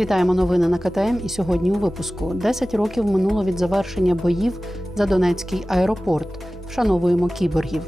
Вітаємо новини на КТМ. І сьогодні у випуску 10 років минуло від завершення боїв за Донецький аеропорт. Вшановуємо кіборгів.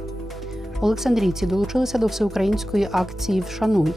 Олександрійці долучилися до всеукраїнської акції Вшануй.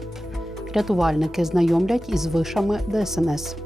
Рятувальники знайомлять із вишами ДСНС.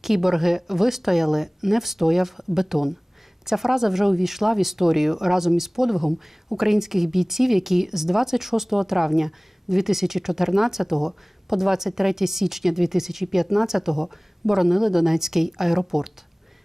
Кіборги вистояли, не встояв бетон. Ця фраза вже увійшла в історію разом із подвигом українських бійців, які з 26 травня 2014 по 23 січня 2015 боронили Донецький аеропорт.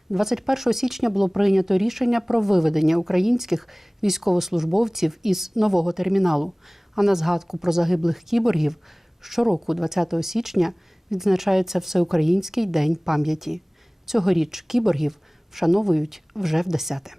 21 січня було прийнято рішення про виведення українських військовослужбовців із нового терміналу. А на згадку про загиблих кіборгів щороку, 20 січня, відзначається Всеукраїнський день пам'яті. Цьогоріч кіборгів вшановують вже в десяте.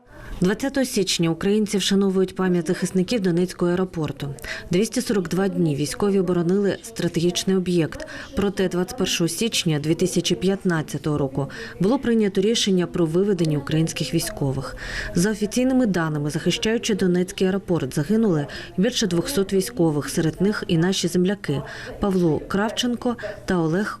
20 січня українці вшановують пам'ять захисників Донецького аеропорту. 242 дні військові оборонили стратегічний об'єкт. Проте 21 січня 2015 року було прийнято рішення про виведення українських військових. За офіційними даними, захищаючи Донецький аеропорт, загинули більше 200 військових. Серед них і наші земляки Павло Кравченко та Олег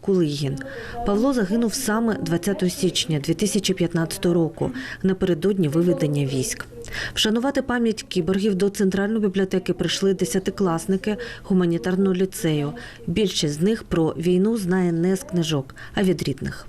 Кулигін. Павло загинув саме 20 січня 2015 року напередодні виведення військ. Вшанувати пам'ять кіборгів до центральної бібліотеки прийшли десятикласники гуманітарного ліцею. Більшість з них про війну знає не з книжок, а від рідних.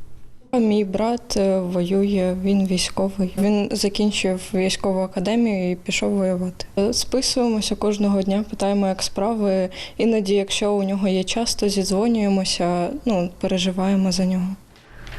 Мій брат е, воює, він військовий. Він закінчив військову академію і пішов воювати. Е, Списуємося кожного дня, питаємо, як справи. Іноді, якщо у нього є час, то зідзвонюємося, ну переживаємо за нього.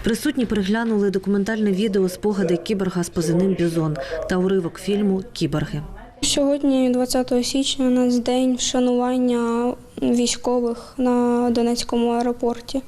Присутні переглянули документальне відео спогади кіборга з позивним Бізон та уривок фільму Кіборги. Сьогодні, 20 січня, у нас день вшанування військових на Донецькому аеропорті.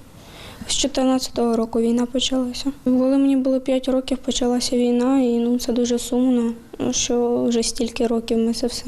З 2014 року війна почалася. Коли мені було 5 років, почалася війна, і ну це дуже сумно, що вже стільки років ми це все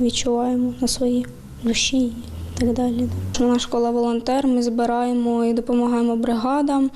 відчуваємо на своїй душі так далі. Наша школа волонтер, ми збираємо і допомагаємо бригадам,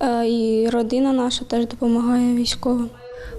е, і родина наша теж допомагає військовим.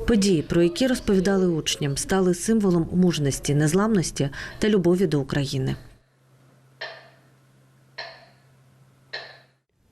Події, про які розповідали учням, стали символом мужності, незламності та любові до України.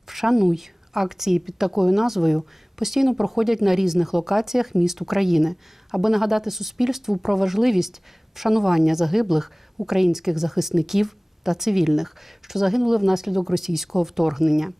Вшануй акції під такою назвою постійно проходять на різних локаціях міст України, аби нагадати суспільству про важливість вшанування загиблих українських захисників та цивільних, що загинули внаслідок російського вторгнення.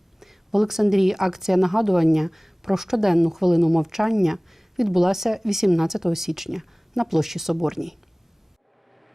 В Олександрії акція нагадування про щоденну хвилину мовчання відбулася 18 січня на площі Соборній.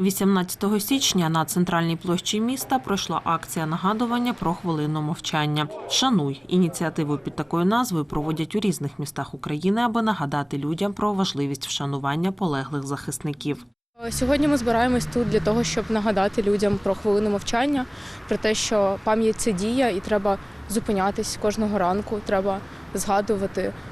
18 січня на центральній площі міста пройшла акція нагадування про хвилину мовчання. Шануй ініціативу під такою назвою проводять у різних містах України, аби нагадати людям про важливість вшанування полеглих захисників. Сьогодні ми збираємось тут для того, щоб нагадати людям про хвилину мовчання, про те, що пам'ять це дія, і треба зупинятись кожного ранку. Треба згадувати,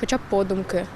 хоча б подумки, е,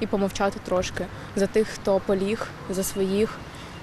і помовчати трошки за тих, хто поліг, за своїх,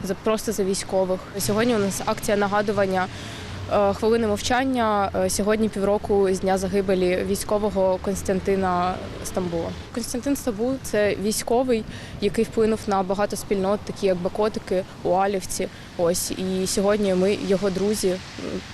за просто за військових. Сьогодні у нас акція нагадування. Е, Хвилини мовчання Е, сьогодні півроку з дня загибелі військового Константина Стамбула. Константин Стамбул це військовий, який вплинув на багато спільнот, такі як Бакотики, Уалівці. Ось і сьогодні ми його друзі,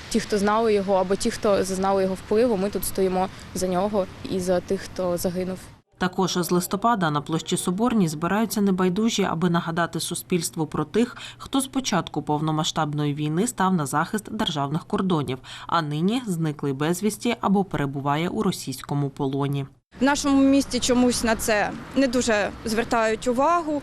ті, хто знали його, або ті, хто зазнали його впливу. Ми тут стоїмо за нього і за тих, хто загинув. Також з листопада на площі Соборній збираються небайдужі, аби нагадати суспільству про тих, хто з початку повномасштабної війни став на захист державних кордонів, а нині зниклий безвісті або перебуває у російському полоні. В нашому місті чомусь на це не дуже звертають увагу.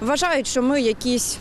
Вважають, що ми якісь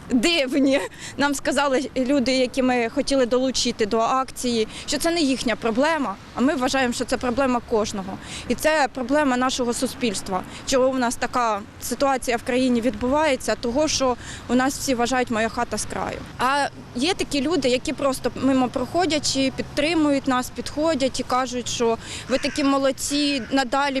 дивні. Нам сказали люди, які ми хотіли долучити до акції, що це не їхня проблема. А ми вважаємо, що це проблема кожного. І це проблема нашого суспільства. Чого у нас така ситуація в країні відбувається, того що у нас всі вважають моя хата з краю. А Є такі люди, які просто мимо проходячи, підтримують нас, підходять і кажуть, що ви такі молодці, надалі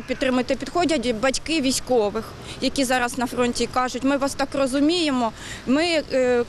підтримуєте. Підходять батьки військових, які зараз на фронті кажуть, ми вас так розуміємо. Ми,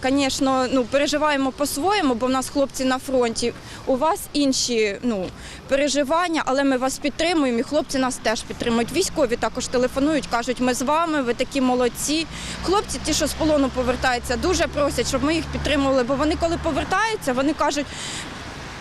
звісно, ну, переживаємо по-своєму, бо в нас хлопці на фронті. У вас інші ну, переживання, але ми вас підтримуємо, і хлопці нас теж підтримують. Військові також телефонують, кажуть, ми з вами, ви такі молодці. Хлопці, ті, що з полону повертаються, дуже просять, щоб ми їх підтримували, бо вони, коли повертаються, вони кажуть,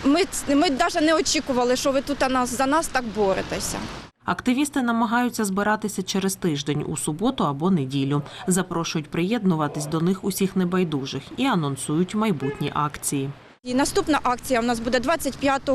ми, ми навіть не очікували, що ви тут за нас так боретеся. Активісти намагаються збиратися через тиждень у суботу або неділю. Запрошують приєднуватись до них усіх небайдужих і анонсують майбутні акції. І наступна акція у нас буде 25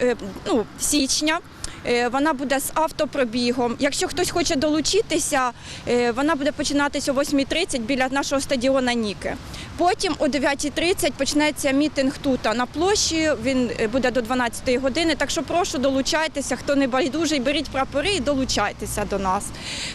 е, ну, січня. Е, Вона буде з автопробігом. Якщо хтось хоче долучитися, е, вона буде починатися о 8.30 біля нашого стадіона Ніки. Потім о 9.30 почнеться мітинг тут на площі. Він буде до 12 години. Так що прошу долучайтеся, хто не байдужий, беріть прапори і долучайтеся до нас.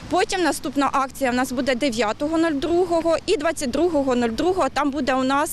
Потім наступна акція у нас буде 9.02 і 22.02. Там буде у нас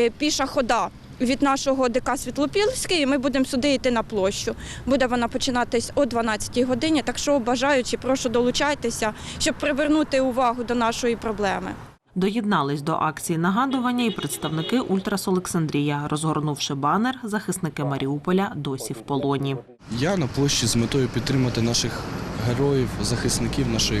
піша хода. Від нашого ДК Світлопільський ми будемо сюди йти на площу. Буде вона починатись о 12 годині. Так що бажаючи, прошу долучайтеся, щоб привернути увагу до нашої проблеми. Доєднались до акції нагадування і представники Ультрас Олександрія, розгорнувши банер Захисники Маріуполя досі в полоні. Я на площі з метою підтримати наших героїв, захисників нашої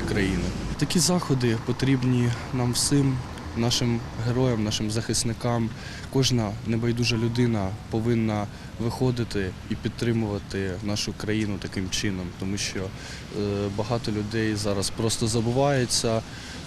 країни. Такі заходи потрібні нам всім, нашим героям, нашим захисникам. Кожна небайдужа людина повинна виходити і підтримувати нашу країну таким чином, тому що е, багато людей зараз просто забуваються,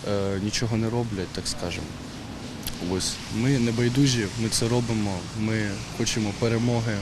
е, нічого не роблять, так скажемо. Ось ми небайдужі, ми це робимо. Ми хочемо перемоги.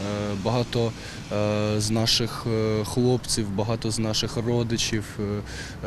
Е, Багато е, з наших е, хлопців, багато з наших родичів,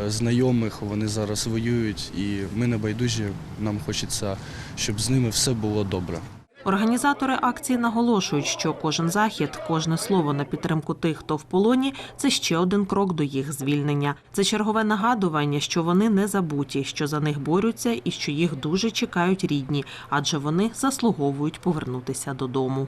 знайомих вони зараз воюють, і ми небайдужі. Нам хочеться, щоб з ними все було добре. Організатори акції наголошують, що кожен захід, кожне слово на підтримку тих, хто в полоні, це ще один крок до їх звільнення. Це чергове нагадування, що вони не забуті, що за них борються і що їх дуже чекають рідні, адже вони заслуговують повернутися додому.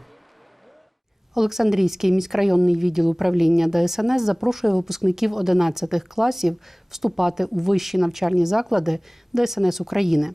Олександрійський міськрайонний відділ управління ДСНС запрошує випускників 11 класів вступати у вищі навчальні заклади ДСНС України.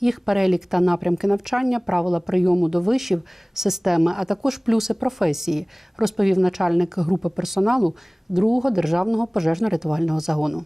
Їх перелік та напрямки навчання, правила прийому до вишів, системи, а також плюси професії, розповів начальник групи персоналу другого державного пожежно-рятувального загону.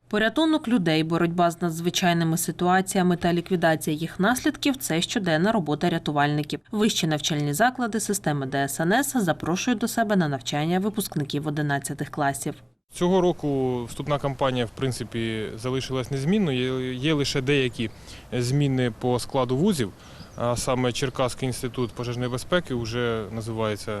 Порятунок людей, боротьба з надзвичайними ситуаціями та ліквідація їх наслідків це щоденна робота рятувальників. Вищі навчальні заклади системи ДСНС запрошують до себе на навчання випускників 11 класів. Цього року вступна кампанія в принципі залишилась незмінною. Є- лише деякі зміни по складу вузів. А саме Черкаський інститут пожежної безпеки вже називається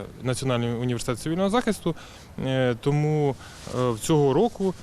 Національний університет цивільного захисту. Е, Тому е, цього року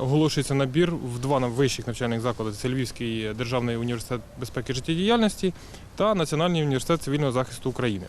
оголошується набір в два вищих навчальних заклади: це Львівський державний університет безпеки життєдіяльності та Національний університет цивільного захисту України.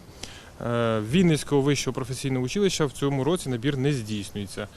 Е, Вінницького вищого професійного училища в цьому році набір не здійснюється.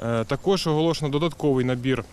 Е, Також оголошено додатковий набір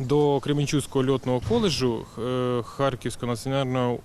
до Кременчуцького льотного коледжу е, Харківського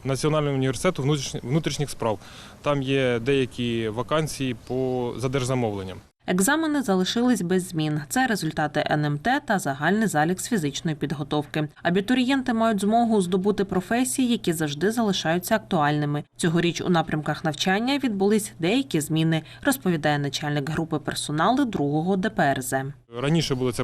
національного, університету внутрішніх, справ. Там є деякі вакансії по за держзамовленням. Екзамени залишились без змін. Це результати НМТ та загальний залік з фізичної підготовки. Абітурієнти мають змогу здобути професії, які завжди залишаються актуальними. Цьогоріч у напрямках навчання відбулись деякі зміни, розповідає начальник групи персоналу другого ДПРЗ. Раніше були це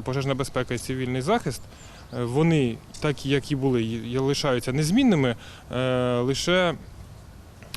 пожежна безпека і цивільний захист. Е, Вони, так як і були, лишаються незмінними. е, Лише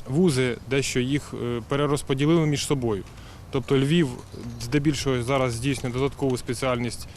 вузи дещо їх е, перерозподілили між собою. Тобто Львів здебільшого зараз здійснює додаткову спеціальність,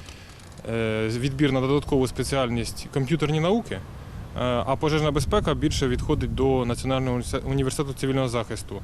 е, відбір на додаткову спеціальність комп'ютерні науки, е, а пожежна безпека більше відходить до Національного університету- університету цивільного захисту.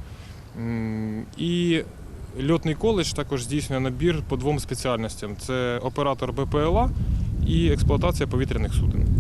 І льотний коледж також здійснює набір по двом спеціальностям: це оператор БПЛА і експлуатація повітряних суден.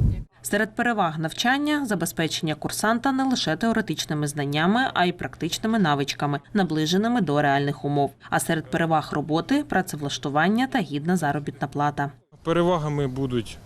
Серед переваг навчання забезпечення курсанта не лише теоретичними знаннями, а й практичними навичками, наближеними до реальних умов. А серед переваг роботи працевлаштування та гідна заробітна плата. Перевагами будуть,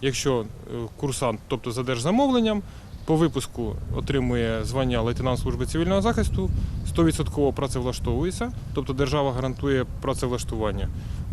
якщо е, курсант, тобто за держзамовленням, По випуску отримує звання лейтенант служби цивільного захисту, 100% працевлаштовується, тобто держава гарантує працевлаштування.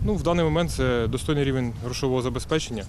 Ну, в даний момент це достойний рівень грошового забезпечення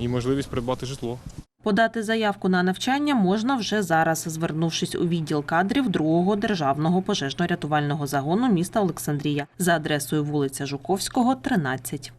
і можливість придбати житло. Подати заявку на навчання можна вже зараз, звернувшись у відділ кадрів 2-го державного пожежно-рятувального загону міста Олександрія за адресою вулиця Жуковського, 13.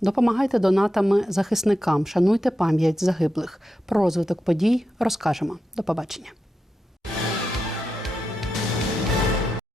Допомагайте донатами захисникам, шануйте пам'ять загиблих. Про розвиток подій розкажемо. До побачення.